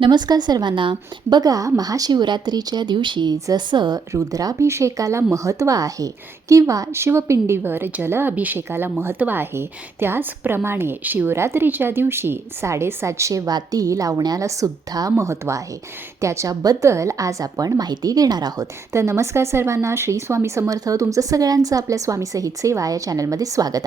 नमस्कार सर्वांना. बघा महाशिवरात्रीच्या दिवशी जसं रुद्राभिषेकाला महत्त्व आहे किंवा शिवपिंडीवर जल अभिषेकाला महत्त्व आहे त्याचप्रमाणे शिवरात्रीच्या दिवशी साडेसातशे वाती लावण्याला सुद्धा महत्त्व आहे. त्याच्याबद्दल आज आपण माहिती घेणार आहोत. तर नमस्कार सर्वांना श्री स्वामी समर्थ तुमचं सगळ्यांचं आपल्या स्वामी सहित सेवा या चॅनलमध्ये स्वागत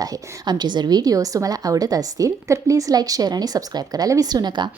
आहे. आमचे जर व्हिडिओज तुम्हाला आवडत असतील तर प्लीज लाईक शेअर आणि सबस्क्राईब करायला विसरू नका.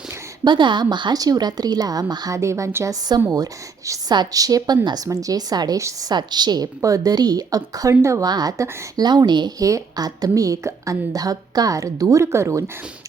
बघा महाशिवरात्रीला महादेवांच्या समोर सातशे पन्नास म्हणजे साडेसातशे पदरी अखंड वात लावणे हे आत्मिक अंधकार दूर करून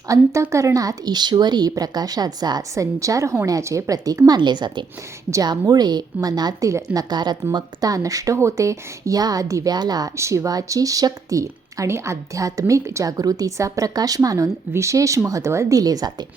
अंतकरणात ईश्वरी प्रकाशाचा संचार होण्याचे प्रतीक मानले जाते ज्यामुळे मनातील नकारात्मकता नष्ट होते. या दिव्याला शिवाची शक्ती आणि आध्यात्मिक जागृतीचा प्रकाश मानून विशेष महत्त्व दिले जाते.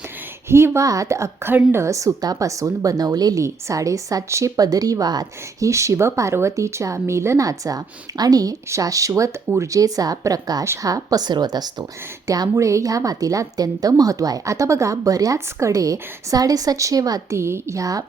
ही वात अखंड सुतापासून बनवलेली साडेसातशे पदरी वात ही शिवपार्वतीच्या मिलनाचा आणि शाश्वत ऊर्जेचा प्रकाश हा पसरवत असतो. त्यामुळे ह्या वातीला अत्यंत महत्त्व आहे. आता बघा बऱ्याचकडे साडेसातशे वाती ह्या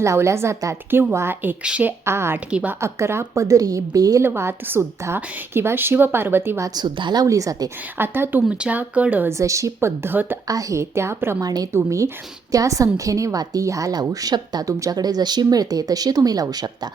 लावल्या जातात किंवा एकशे आठ किंवा अकरा पदरी बेलवातसुद्धा किंवा शिवपार्वती वातसुद्धा लावली जाते. आता तुमच्याकडं जशी पद्धत आहे त्याप्रमाणे तुम्ही त्या संख्येने वाती ह्या लावू शकता. तुमच्याकडे जशी मिळते तशी तुम्ही लावू शकता.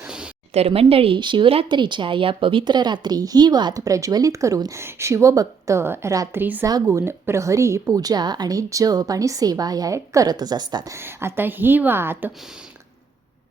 तर मंडळी शिवरात्रीच्या या पवित्र रात्री ही वात प्रज्वलित करून शिवभक्त रात्री जागून प्रहरी पूजा आणि जप आणि सेवा या करतच असतात. आता ही वात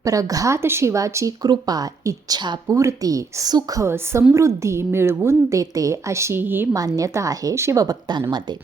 प्रघात शिवाची कृपा इच्छापूर्ती सुख समृद्धी मिळवून देते अशी ही मान्यता आहे शिवभक्तांमध्ये.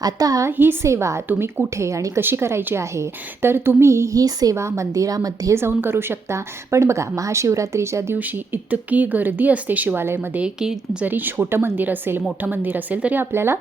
आता ही सेवा तुम्ही कुठे आणि कशी करायची आहे? तर तुम्ही ही सेवा मंदिरामध्ये जाऊन करू शकता. पण बघा महाशिवरात्रीच्या दिवशी इतकी गर्दी असते शिवालयामध्ये की जरी छोटं मंदिर असेल मोठं मंदिर असेल तरी आपल्याला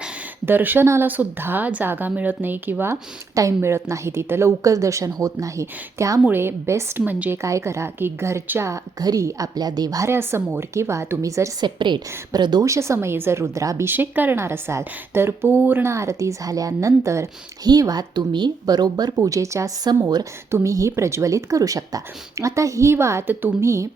दर्शनाला सुद्धा जागा मिळत नाही किंवा टाईम मिळत नाही तिथं. लवकर दर्शन होत नाही. त्यामुळे बेस्ट म्हणजे म्हणजे काय करा की घरच्या घरी आपल्या देव्हाऱ्यासमोर किंवा तुम्ही जर सेपरेट प्रदोष समयी जर रुद्राभिषेक करणार असाल तर पूर्ण आरती झाल्यानंतर ही वात तुम्ही बरोबर पूजेच्या समोर तुम्ही ही प्रज्वलित करू शकता. आता ही वात तुम्ही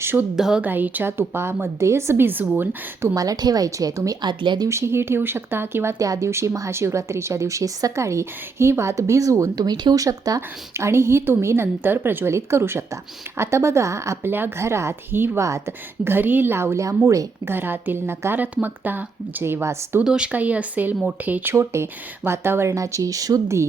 शुद्ध गाईच्या तुपामध्येच भिजवून तुम्हाला ठेवायची आहे. तुम्ही आदल्या दिवशीही ठेवू शकता किंवा त्या दिवशी महाशिवरात्रीच्या दिवशी सकाळी ही वात भिजवून तुम्ही ठेवू शकता आणि ही तुम्ही नंतर प्रज्वलित करू शकता. आता बघा आपल्या घरात ही वात घरी लावल्यामुळे घरातील नकारात्मकता जे वास्तुदोष काही असेल मोठे छोटे वातावरणाची शुद्धी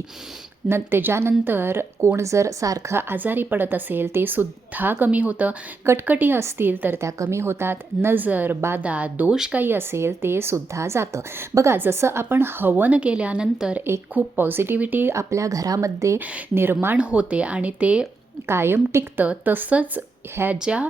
न त्याच्यानंतर कोण जर सारखं आजारी पडत असेल ते सुद्धा कमी होतं. कटकटी असतील तर त्या कमी होतात. नजर बाधा दोष काही असेल ते सुद्धा जातं. बघा जसं आपण हवन केल्यानंतर एक खूप पॉझिटिव्हिटी आपल्या घरामध्ये निर्माण होते आणि ते कायम टिकतं तसंच ह्या ज्या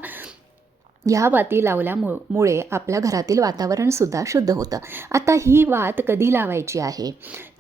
ह्या वाती लावल्यामु मुळे आपल्या घरातील वातावरणसुद्धा शुद्ध होतं. आता ही वात कधी लावायची आहे?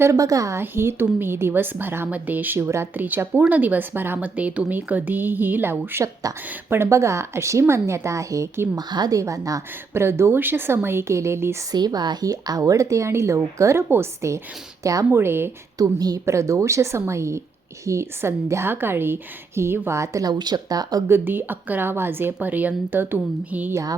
तर बघा ही तुम्ही दिवसभरामध्ये शिवरात्रीच्या पूर्ण दिवसभरामध्ये तुम्ही कधीही लावू शकता. पण बघा अशी मान्यता आहे की महादेवांना प्रदोष समयी केलेली सेवा ही आवडते आणि लवकर पोचते. त्यामुळे तुम्ही प्रदोष समयी ही संध्याकाळी ही वात लावू शकता. अगदी अकरा वाजेपर्यंत तुम्ही या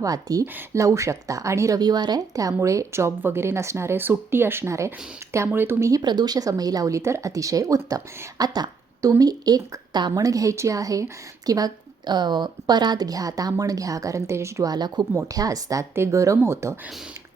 वाती लावू शकता. आणि रविवार आहे त्यामुळे जॉब वगैरे नसणार आहे सुट्टी असणार आहे त्यामुळे तुम्ही ही प्रदोष समयी लावली तर अतिशय उत्तम. आता तुम्ही एक तामण घ्यायची आहे किंवा परात घ्या तामण घ्या कारण त्याच्या ज्वाला खूप मोठ्या असतात ते गरम होतं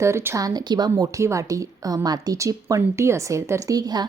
तर छान किंवा मोठी वाटी मातीची पंटी असेल तर ती घ्या.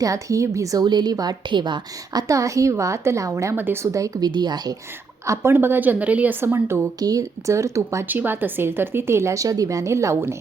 त्यात ही भिजवलेली वात ठेवा. आता ही वात लावण्यामध्ये सुद्धा एक विधी आहे. आपण बघा जनरली असं म्हणतो की जर तुपाची वात असेल तर ती तेलाच्या दिव्याने लावू नये.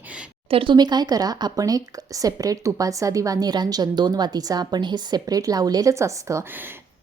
तर तुम्ही काय करा आपण एक सेपरेट तुपाचा दिवा निरांजन दोन वातीचा आपण हे सेपरेट लावलेलंच असतं.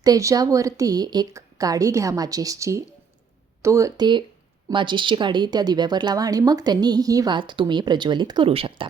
त्याच्यावरती एक काडी घ्या माचिसची. तो ते माचिसची काडी त्या दिव्यावर लावा आणि मग त्यांनी ही वात तुम्ही प्रज्वलित करू शकता.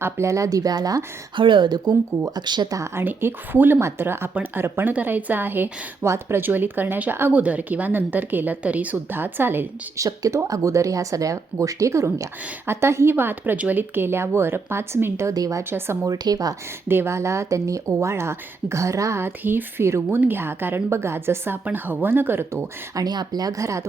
आपल्याला दिव्याला हळद कुंकू अक्षता आणि एक फूल मात्र आपण अर्पण करायचं आहे. वात प्रज्वलित करण्याच्या अगोदर किंवा नंतर केलं तरीसुद्धा चालेल. शक्यतो अगोदर ह्या सगळ्या गोष्टी करून घ्या. आता ही वात प्रज्वलित केल्यावर पाच मिनटं देवाच्या समोर ठेवा. देवाला त्यांनी ओवाळा. घरात ही फिरवून घ्या. कारण बघा जसं आपण हवन करतो आणि आपल्या घरात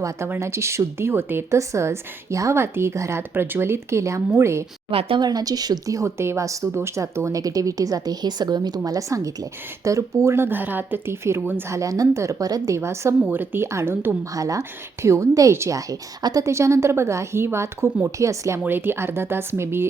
वातावरणाची शुद्धी होते तसंच ह्या वाती घरात प्रज्वलित केल्यामुळे वातावरणाची शुद्धी होते वास्तुदोष जातो नेगेटिव्हिटी जाते हे सगळं मी तुम्हाला सांगितलं आहे तर पूर्ण घरात ती फिरवून झाल्यानंतर परत देवासमोर ती आणून तुम्हाला ठेवून द्यायची आहे. आता त्याच्यानंतर बघा ही वात खूप मोठी असल्यामुळे ती अर्धा तास मे बी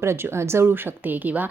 प्रज जळू शकते किंवा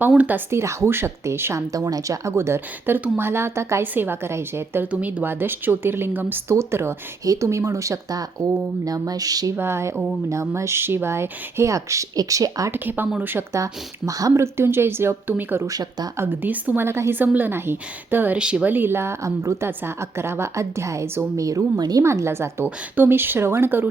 पाऊण तास ती राहू शकते शांत होण्याच्या अगोदर. तर तुम्हाला आता काय सेवा करायची आहे? तर तुम्ही द्वादश ज्योतिर्लिंगम स्तोत्र हे तुम्ही म्हणू शकता. ओम नम शिवाय ओम नम शिवाय. हे अक्ष एकशे आठ खेपा म्हणू शकता. शकता. महामृत्युंजय जप तुम्ही करू शकता. अगदीच तुम्हाला काही जमलं नाही. तर शिवलीला अमृताचा अकरावा अध्याय जो मेरू मणी मानला जातो तो मी श्रवण करू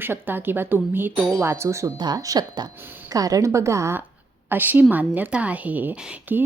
शकता किंवा तुम्ही तो वाचूसुद्धा शकता. कारण बघा अशी मान्यता आहे की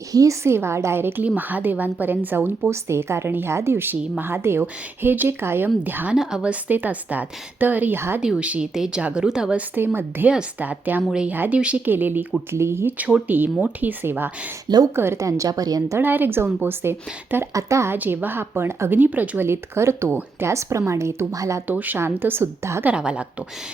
ही सेवा डायरेक्टली महादेवांपर्यंत जाऊन पोचते. कारण ह्या दिवशी महादेव हे जे कायम ध्यान अवस्थेत असतात तर ह्या दिवशी ते जागृत अवस्थेमध्ये असतात. त्यामुळे ह्या दिवशी केलेली कुठलीही छोटी मोठी सेवा लवकर त्यांच्यापर्यंत डायरेक्ट जाऊन पोचते. तर आता जेव्हा आपण अग्नी प्रज्वलित करतो त्याचप्रमाणे तुम्हाला तो शांतसुद्धा करावा लागतो.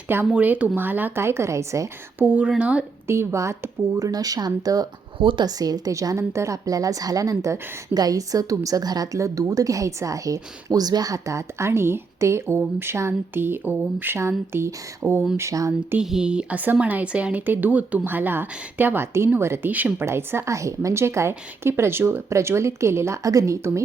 त्यामुळे तुम्हाला काय करायचं आहे पूर्ण ती वात पूर्ण शांत होत असेल त्याच्यानंतर आपल्याला झाल्यानंतर गाईचं तुमचं घरातलं दूध घ्यायचं आहे उजव्या हातात आणि ते ओम शांती ओम शांती ओम शांती ही असं म्हणायचं आहे आणि ते दूध तुम्हाला त्या वातींवरती शिंपडायचं आहे. म्हणजे काय? की प्रज्व प्रज्वलित केलेला अग्नी तुम्ही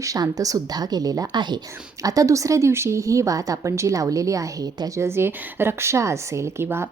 शांतसुद्धा केलेला आहे. आता दुसऱ्या दिवशी ही वात आपण जी लावलेली आहे त्याचं जे रक्षा असेल किंवा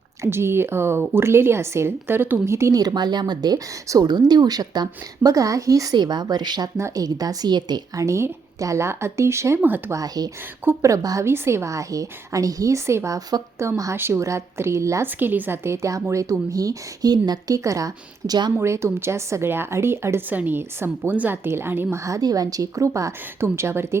जी उरलेली असेल तर तुम्ही ती निर्माल्यामध्ये सोडून देऊ शकता. बघा ही सेवा वर्षातनं एकदाच येते आणि त्याला अतिशय महत्त्व आहे. खूप प्रभावी सेवा आहे आणि ही सेवा फक्त महाशिवरात्रीलाच केली जाते. त्यामुळे तुम्ही ही नक्की करा ज्यामुळे तुमच्या सगळ्या अडीअडचणी संपून जातील आणि महादेवांची कृपा तुमच्यावरती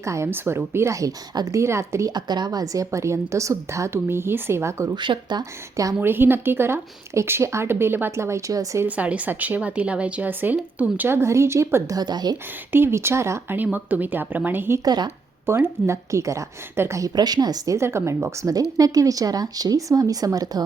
कायमस्वरूपी राहील. अगदी रात्री अकरा वाजेपर्यंत सुद्धा तुम्ही ही सेवा करू शकता. त्यामुळे ही नक्की करा. एकशे आठ बेलवात लावायची असेल साडेसातशे वाती लावायची असेल तुमच्या घरी जी पद्धत आहे ती विचारा आणि मग तुम्ही त्याप्रमाणे ही करा पण नक्की करा. तर काही प्रश्न असतील तर कमेंट बॉक्समध्ये नक्की विचारा. श्री स्वामी समर्थ.